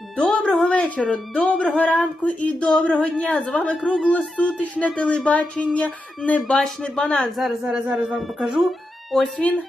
Доброго вечора, доброго ранку і доброго дня. З вами круглосуточне телебачення Небачний банан. Зараз, зараз, зараз вам покажу. Ось він.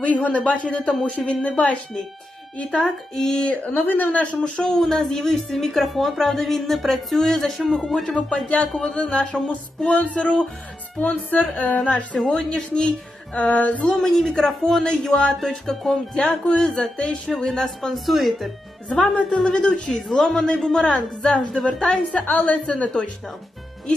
Ви його не бачите, тому що він небачний. І так, і новини в нашому шоу у нас з'явився мікрофон. Правда, він не працює. За що ми хочемо подякувати нашому спонсору. Спонсор е, наш сьогоднішній. е, Зломані мікрофони ua.com. Дякую за те, що ви нас спонсуєте. З вами телеведучий зломаний бумеранг. Завжди вертаємося, але це не точно. І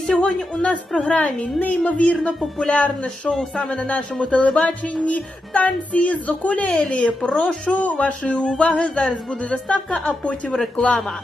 сьогодні у нас в програмі неймовірно популярне шоу саме на нашому телебаченні танці з окулелі. Прошу вашої уваги. Зараз буде заставка, а потім реклама.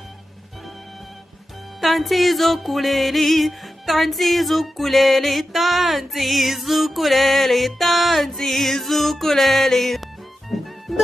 Танці з окулелі, танці з укулелі, танці з укулелі, танці з укулелі.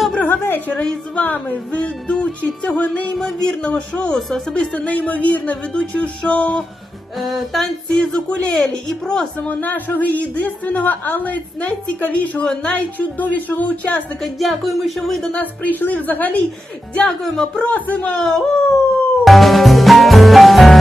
Доброго вечора! І з вами ведучий цього неймовірного шоу, особисто неймовірне ведучого шоу е, танці з укулелі. І просимо нашого єдиственного, але найцікавішого, найчудовішого учасника. Дякуємо, що ви до нас прийшли взагалі. Дякуємо, просимо! У! Вау!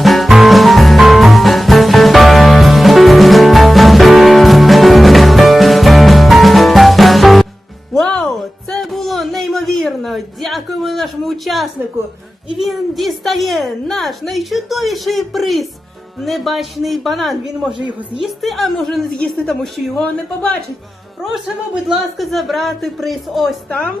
Було неймовірно! Дякуємо нашому учаснику! І він дістає наш найчудовіший приз! Небачний банан. Він може його з'їсти, а може не з'їсти, тому що його не побачить. Просимо, будь ласка, забрати приз ось там.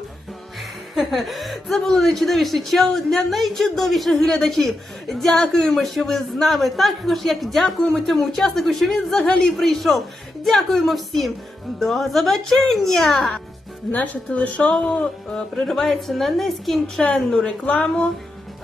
Це було найчудовіше шоу для найчудовіших глядачів. Дякуємо, що ви з нами. Також як дякуємо цьому учаснику, що він взагалі прийшов. Дякуємо всім. До побачення! Наше телешоу переривається на нескінченну рекламу.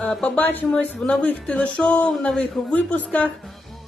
Е, побачимось в нових телешоу, в нових випусках,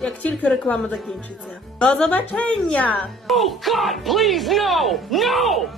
як тільки реклама закінчиться. До побачення! Oh God, please no! No!